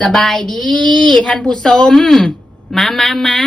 สบายดี ท่านผู้ชมมามามา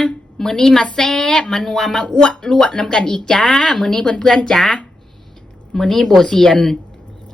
มือนี้มาแซ่บมานัวมาอ้วลวดน้ำกันอีกจ้า มือนี้เพื่อนๆจ้ามือนี้โบเซียน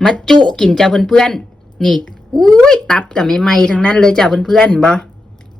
มาจุกินจ้าเพื่อนๆนี่อุ้ยตับกับใหม่ๆทั้งนั้นเลยจ้าเพื่อนๆบ่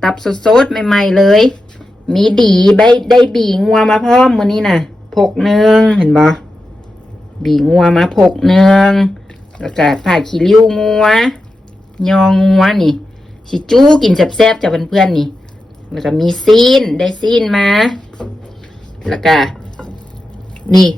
ตับสดๆใหม่ๆเลย มีดีได้ได้บีงัวมาพร้อมมือนี้น่ะพกหนึ่งเห็นบ่บีงัวมาพกหนึ่งแล้วก็ผ่าขี้ริ้วงัวยองงัวนี่ สิจู้กินแซ่บๆจากเพื่อนๆนี่ แล้วก็มีซีนได้ซีนมา แล้วก็ นี่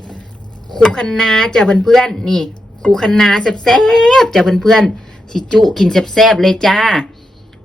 คูคันนาจากเพื่อนๆนี่คูคันนาแซ่บๆจากเพื่อนๆสิจุกินแซ่บๆเลยจ้า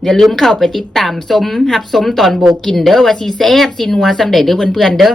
อย่าลืมเข้าไปติดตามสมหับสมตอนโบกินเด้อว่าสิแซ่บสินัวสำเร็จเด้อเพื่อนๆเด้อ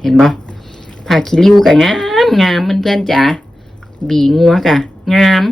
เห็นบ่ผ้าคิริวกะงามงามเพื่อนๆจ๋าบีงัวกะงาม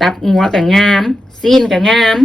ตับงัวกะงามซีนกะงาม